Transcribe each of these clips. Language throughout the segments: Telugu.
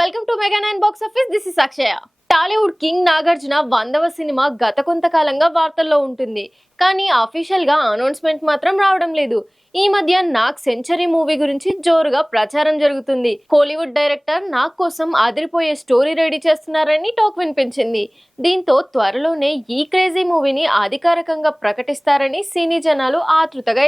Welcome to mega nine box office. This is Akshaya. Tollywood king Nagarjuna వందవ సినిమా గత కొంతకాలంగా వార్తల్లో ఉంటుంది. కానీ అఫీషియల్గా అనౌన్స్మెంట్ మాత్రం రావడం లేదు. ఈ మధ్య నాగ్ సెంచరీ మూవీ గురించి జోరుగా ప్రచారం జరుగుతుంది. కోలీవుడ్ డైరెక్టర్ నాగ్ కోసం అదిరిపోయే స్టోరీ రెడీ చేస్తున్నారని టాక్ వినిపించింది. దీంతో త్వరలోనే ఈ క్రేజీ మూవీని అధికారికంగా ప్రకటిస్తారని సినీ జనాలు ఆతృతగా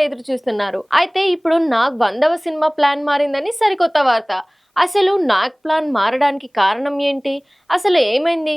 ఎదురు చూస్తున్నారు అయితే ఇప్పుడు నాగ్ వందవ సినిమా ప్లాన్ మారిందని సరికొత్త వార్త. అసలు నాగ్ ప్లాన్ మారడానికి కారణం ఏంటి? అసలు ఏమైంది?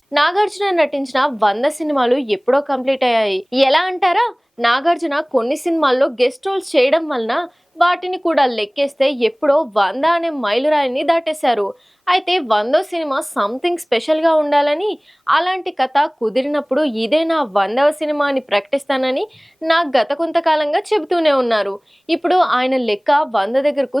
నాగార్జున నటించిన వంద సినిమాలు ఎప్పుడో కంప్లీట్ అయ్యాయి. ఎలా అంటారా? నాగార్జున కొన్ని సినిమాల్లో గెస్ట్ రోల్స్ చేయడం వలన వాటిని కూడా లెక్కేస్తే ఎప్పుడో వంద అనే మైలురాయిని దాటేశారు. అయితే వందో సినిమా సంథింగ్ స్పెషల్గా ఉండాలని అలాంటి కథ కుదిరినప్పుడు ఇదే నా వందవ సినిమా అని ప్రకటిస్తానని నా గత కొంతకాలంగా చెబుతూనే ఉన్నారు. ఇప్పుడు ఆయన లెక్క వంద దగ్గరకు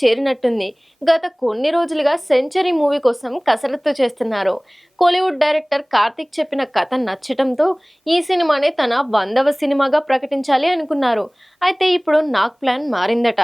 చేరినట్టుంది. గత కొన్ని రోజులుగా సెంచరీ మూవీ కోసం కసరత్తు చేస్తున్నారు. కోలీవుడ్ డైరెక్టర్ కార్తిక్ చెప్పిన కథ నచ్చటంతో ఈ సినిమానే తన వందవ సినిమాగా ప్రకటించాలి అనుకున్నారు. అయితే ఇప్పుడు నాకు ప్లాన్ మారిందట.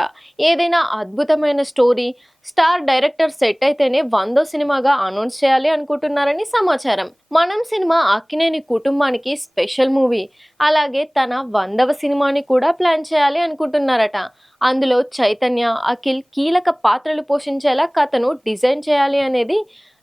ఏదైనా అద్భుతమైన స్టోరీ స్టార్ డైరెక్టర్ సెట్ అయితేనే వందో సినిమాగా అనౌన్స్ చేయాలి అనుకుంటున్నారని సమాచారం. మనం సినిమా అక్కినేని కుటుంబానికి స్పెషల్ మూవీ. అలాగే తన వందవ సినిమాని కూడా ప్లాన్ చేయాలి అనుకుంటున్నారట. అందులో చైతన్య అఖిల్ కీలక పాత్రలు పోషించేలా కథను డిజైన్ చేయాలి అనేది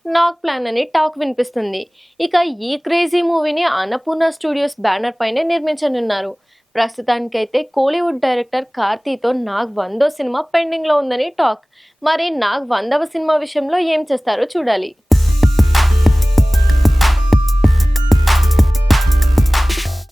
నాగ్ ప్లాన్ అని టాక్ వినిపిస్తుంది. ఇక ఈ క్రేజీ మూవీని అన్నపూర్ణ స్టూడియోస్ బ్యానర్ పైనే నిర్మించనున్నారు. ప్రస్తుతానికైతే కోలీవుడ్ డైరెక్టర్ కార్తీతో నాగ్ వందో సినిమా పెండింగ్లో ఉందని టాక్. మరి నాగ్ వందవ సినిమా విషయంలో ఏం చేస్తారో చూడాలి.